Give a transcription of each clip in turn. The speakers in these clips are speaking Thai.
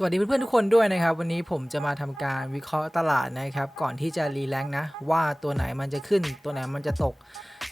สวัสดีเพื่อนๆทุกคนด้วยนะครับ วันนี้ผมจะมาทำการวิเคราะห์ตลาดนะครับ ก่อนที่จะรีแลงค์นะ ว่าตัวไหนมันจะขึ้น ตัวไหนมันจะตก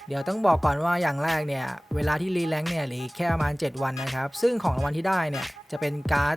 เดี๋ยวต้องบอกก่อนว่าอย่างแรกเนี่ย เวลาที่รีแลงค์เนี่ยหลือแค่ประมาณ 7 วันนะครับ ซึ่งของรางวัลที่ได้เนี่ยจะเป็นการ์ด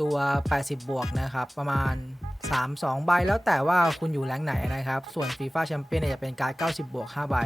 ตัว 80 บวกนะครับ ประมาณ 3 2 ใบแล้วแต่ว่าคุณอยู่แรงไหนนะครับ ส่วน FIFA Champion เนี่ยจะเป็นการ์ด90 บวก 5 ใบ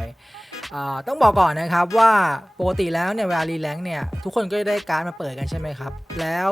ต้องบอกก่อนนะครับว่าปกติแล้วเนี่ยเวลารีแลงค์เนี่ยทุกคนก็จะได้การ์ดมาเปิดกันใช่ไหมครับแล้ว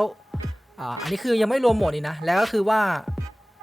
อ่าอันนี้คือยังไม่รวมโหมดนี่นะ แล้วก็คือว่า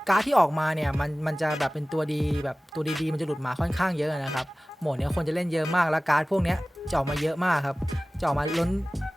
การ์ดที่ออกมาเนี่ยมันมันจะแบบเป็นตัวดีแบบตัวดีๆมันจะหลุดมาค่อนข้างเยอะนะครับโหมดเนี้ยคนจะเล่นเยอะมากแล้วการ์ดพวกเนี้ยจะออกมาเยอะมากครับจะออกมาล้น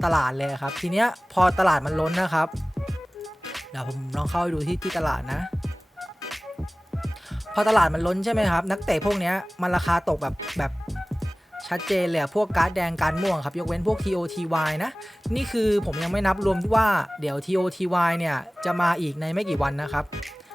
ตลาดเลยครับ ทีเนี้ยพอตลาดมันล้นนะครับเดี๋ยวผมลองเข้าไปดูที่ที่ตลาดนะ พอตลาดมันล้นใช่ไหมครับ นักเตะพวกเนี้ยมันราคาตกแบบแบบ ชัดเจนเลยอะพวกการ์ดแดงการ์ดม่วงครับ ยกเว้นพวก TOTY นะ นี่คือผมยังไม่นับรวมว่าเดี๋ยว TOTY เนี่ย จะมาอีกในไม่กี่วันนะครับ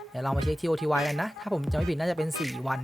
เดี๋ยวเรามาเช็ค TOTY กันนะ ถ้าผมจำไม่ผิดน่าจะเป็น 4 วัน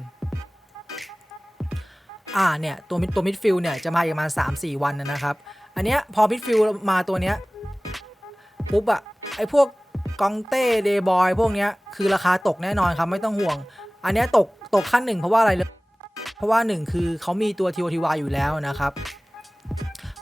อ่าเนี่ย ตัวมิดตัวมิดฟิลเนี่ย จะมาอีกประมาณ 3-4 วันนะครับ อันเนี้ยพอมิดฟิลมาตัวเนี้ยปุ๊บอะไอพวกกองเต้เดย์บอยพวกเนี้ยคือราคาตกแน่นอนครับไม่ต้องห่วง อันเนี้ยตกตกขั้นหนึ่งเพราะว่าอะไรเลย เพราะว่าหนึ่งคือเขามีตัวทีวทีวีอยู่แล้วนะครับ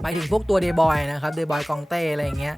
หมายถึงพวกตัวเดย์บอยนะครับเดย์บอยกองเต้อะไรอย่างเงี้ย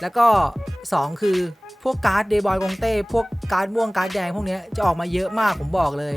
แล้วก็ 2 คือพวกการ์ดเดย์บอยกองเต้พวกการ์ดม่วงการ์ดแดงพวกเนี้ยจะออกมาเยอะมากผมบอกเลย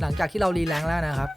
หลังจากที่เรารีแลงแล้วนะครับ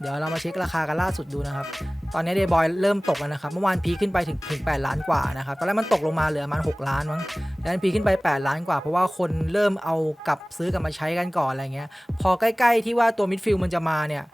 เดี๋ยวเรามาเช็คราคากันล่าสุดดูนะครับ ตอนนี้เดย์บอยเริ่มตกแล้วนะครับ เมื่อวานพีขึ้นไปถึงถึง 8 ล้านกว่านะครับ ตอนแรกมันตกลงมาเหลือประมาณ6ล้านมั้งแล้วมันพีขึ้นไป 8 ล้านกว่า เพราะว่าคนเริ่มเอากลับซื้อกลับมาใช้กันก่อนอะไรเงี้ย พอใกล้ ๆ ที่ว่าตัวมิดฟิลมันจะมาเนี่ย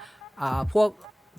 อ่าพวก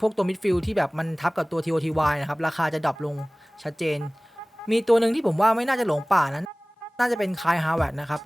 พวกตัวมิดฟิลที่แบบมันทับกับตัว TOTY นะครับ ราคาจะดรอปลงชัดเจน มีตัวหนึ่งที่ผมว่าไม่น่าจะหลงป่านั้น น่าจะเป็นคายฮาวเวิร์ดนะครับ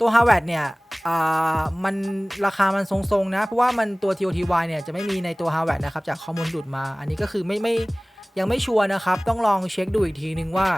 ตัวฮาวเวิร์ดเนี่ย อ่ามันราคามันทรงๆนะ เพราะว่ามันตัว TOTY เนี่ยจะไม่มีในตัวฮาวเวดนะครับ จากข้อมูลหลุดมา อันนี้ก็คือไม่ไม่ยังไม่ชัวร์นะครับ ต้องลองเช็คดูอีกทีนึงว่า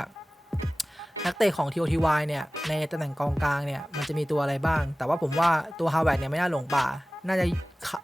นักเตะของ TOTY เนี่ยในตำแหน่งกองกลางเนี่ยมันจะมีตัวอะไรบ้าง แต่ว่าผมว่าตัวฮาวเวดเนี่ยไม่น่าหลงป่า น่าจะ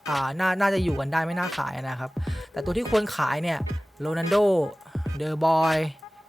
อ่าน่าน่าจะอยู่กันได้ไม่น่าขายนะครับ แต่ตัวที่ควรขายเนี่ยโรนันโดเดอร์บอย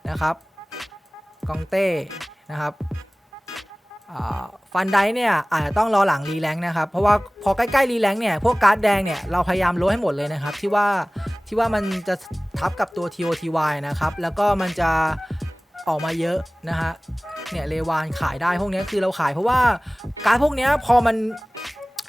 นะครับกองเต้นะครับ ฟันไดเนี่ยอาจจะต้องรอหลังรีแลงนะครับ เพราะว่าพอใกล้ๆรีแลงเนี่ยพวกการ์ดแดงเนี่ยเราพยายามลดให้หมดเลยนะครับ ที่ว่าที่ว่ามันจะทับกับตัว TOTY นะครับ แล้วก็มันจะออกมาเยอะนะฮะเนี่ยเลวานขายได้พวกนี้คือเราขายเพราะว่าการ์ดพวกเนี้ยพอมัน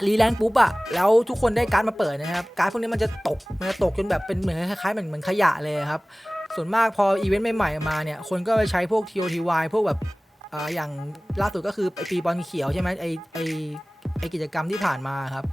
รีแลงปุ๊บอะแล้วทุกคนได้การ์ดมาเปิดนะครับ การ์ดพวกนี้มันจะตก มันจะตกจนแบบเป็นเหมือนคล้ายๆเหมือนเหมือนขยะเลยครับ ส่วนมากพออีเวนต์ใหม่ๆมาเนี่ย คนก็ไปใช้พวก TOTY พวกแบบ อ่าอย่างล่าสุดก็คือไอปีบอลเขียวใช่ไหมไอไอไอกิจกรรมที่ผ่านมาครับ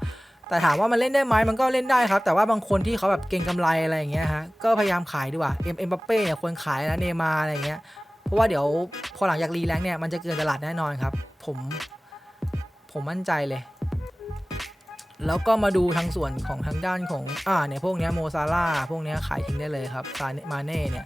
แต่ถามว่ามันเล่นได้ไหมมันก็เล่นได้ครับ แต่ว่าบางคนที่เขาแบบเก่งกำไรอะไรอย่างเงี้ยฮะก็พยายามขายดีกว่าเอ็มเอ็มบัปเป้เนี่ยควรขายนะเนยมาอะไรอย่างเงี้ยเพราะว่าเดี๋ยวพอหลังจากรีแลงค์เนี่ยมันจะเกินตลาดแน่นอนครับ ผมผมมั่นใจเลย แล้วก็มาดูทางส่วนของทางด้านของอ่าเนี่ยพวกเนี้ยโมซาร่าพวกเนี้ยขายทิ้งได้เลยครับซาเนมาเน่เนี่ย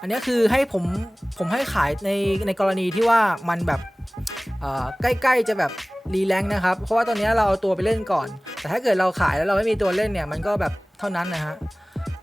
อันนี้คือให้ผมผมให้ขายในในกรณีที่ว่ามันแบบใกล้ๆจะแบบรีแลงค์นะครับ เพราะว่าตอนนี้เราเอาตัวไปเล่นก่อน แต่ถ้าเกิดเราขายแล้วเราไม่มีตัวเล่นเนี่ยมันก็แบบเท่านั้นนะฮะ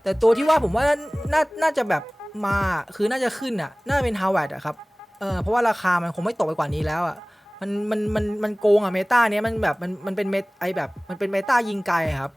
แต่ตัวที่ว่าผมว่าน่าน่าจะแบบมาคือน่าจะขึ้นอะ น่าเป็นฮาวเวิร์ดอะครับเออเพราะว่าราคามันคงไม่ตกไปกว่านี้แล้วอะมันมันมันมันโกงอะเมตาเนี้ยมันแบบมันมันเป็นเมตไอแบบมันเป็นเมตายิงไกลครับ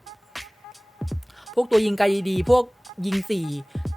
พวกตัวยิงไกลดีๆพวก ยิงสี่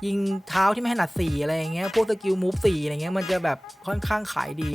ยิงเท้าที่ไม่ถนัดสี่อะไรอย่างเงี้ยพวกสกิลมูฟสี่อะไรเงี้ยมันจะแบบค่อนข้างขายดี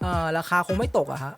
เอ่อราคาคงไม่ตกอะฮะ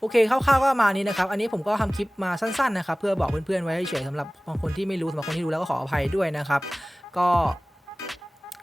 โอเคคร่าวๆก็มานี้นะครับ อันนี้ผมก็ทำคลิปมาสั้นๆนะครับ เพื่อบอกเพื่อนๆไว้เฉยสำหรับบางคนที่ไม่รู้สำหรับคนที่รู้แล้วก็ขออภัยด้วยนะครับ ก็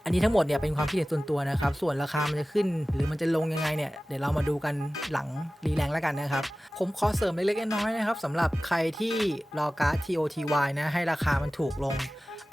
อันนี้ทั้งหมดเนี่ยเป็นความคิดเห็นส่วนตัวนะครับ ส่วนราคามันจะขึ้น หรือมันจะลงยังไงเนี่ยเดี๋ยวเรามาดูกันหลังรีแลงแล้วกันนะครับ ผมขอเสริมเล็กๆน้อยๆนะครับสำหรับใครที่รอการ์ด TOTY นะให้ราคามันถูกลง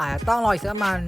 อาจจะต้องรออีกสักประมาณ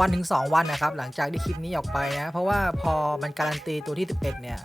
วันถึง2วันนะครับ หลังจากที่คลิปนี้ออกไปนะ เพราะว่าพอมันการันตีตัวที่ 11 เนี่ย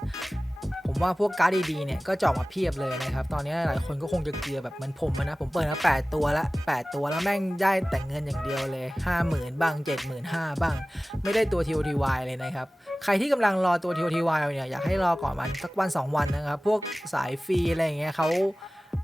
ว่าพวกการ์ดดีๆเนี่ยก็จะออกมาเพียบเลยนะครับ ตอนนี้หลายคนก็คงจะเกลือแบบเหมือนผมนะ ผมเปิดมา8ตัวละ8ตัวแล้วแม่งได้แต่เงินอย่างเดียวเลย 50,000 บ้าง 75,000 บ้าง ไม่ได้ตัว TOTY เลยนะครับ ใครที่กำลังรอตัว TOTY เนี่ยอยากให้รอก่อนมันสักวัน 2 วันนะครับ พวกสายฟรีอะไรอย่างเงี้ยเขา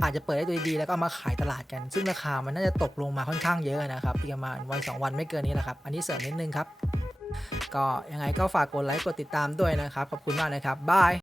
อาจจะเปิดได้ตัวดีแล้วก็ามาขายตลาดกัน ซึ่งราคามันน่าจะตกลงมาค่อนข้างเยอะนะครับอีกประมาณวัน 2 วันไม่เกินนี้แหละครับ อันนี้เสริมนิดนึงครับ ก็ยังไงก็ฝากกดไลค์กดติดตามด้วยนะครับ ขอบคุณมากนะครับ บาย